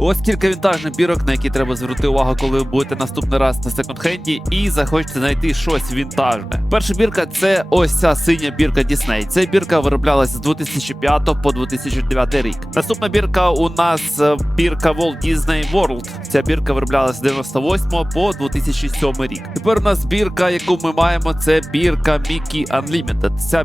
Ось кілька вінтажних бірок, на які треба звернути увагу, коли ви будете наступний раз на секонд-хенді і захочете знайти щось вінтажне. Перша бірка це ось ця синя бірка Disney. Ця бірка вироблялася з 2005 по 2009 рік. Наступна бірка у нас е, бірка Walt Disney World. Ця бірка вироблялася з 98 по 2007 рік. Тепер у нас бірка, яку ми маємо, це бірка Mickey Unlimited. Ця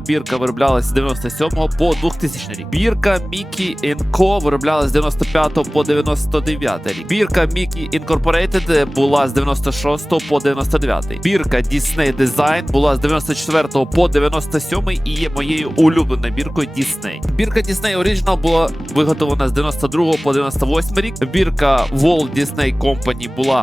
бірка вироблялася з 97 по 2000 рік. Бірка Mickey Co. вироблялася з 95 по 99 рік. Бірка Mickey Incorporated була з 96 по 99. Бірка Disney Design була з 94 по 97 і є моєю улюбленою біркою Disney. Бірка Disney Original була виготовлена з 92 по 98 рік. Бірка Walt Disney Company була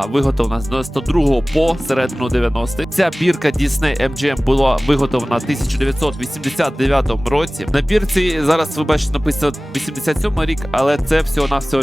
виготовлена з 92 по середину 90-х. Ця бірка Disney MGM була виготовлена в 1989 році. На бірці зараз ви бачите написано 87 рік, але це всього навсього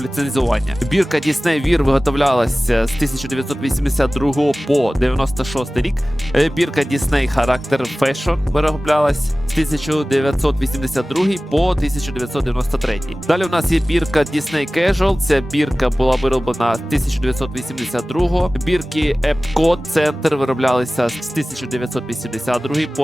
ліцензування. Бірка Disney Vir виготовлялася з 1982 по 96 рік. Е, Бірка Disney Character Fashion вироблялась з 1982 по 1993. Далі у нас є бірка Disney Casual. Ця бірка була вироблена з 1982. Бірки Epcot Center вироблялися з 1982 по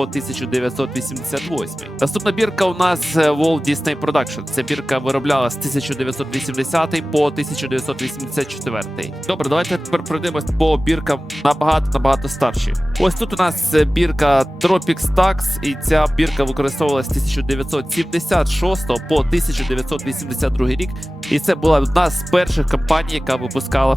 1988. Наступна бірка у нас е, Walt Disney Production. Ця бірка вироблялась з 1980 по 1984. Добре, давайте тепер пройдемось по біркам набагато набагато старші. Ось тут у нас е, бірка Tropic Stax, і ця бірка використовувалася з 1976 по 1982 рік. І це була одна з перших компаній, яка випускала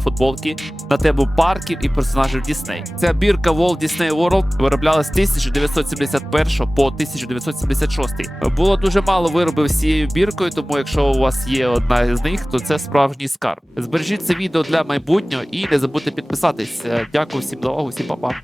футболки на тему парків і персонажів Дісней. Ця бірка Walt Disney World вироблялась з 1971 по 1976. Було дуже мало виробів з цією біркою, тому якщо у вас є одна з них, то це справжній скарб. Збережіть це відео для майбутнього і не забудьте підписатись. Дякую всім за увагу, всім па-па.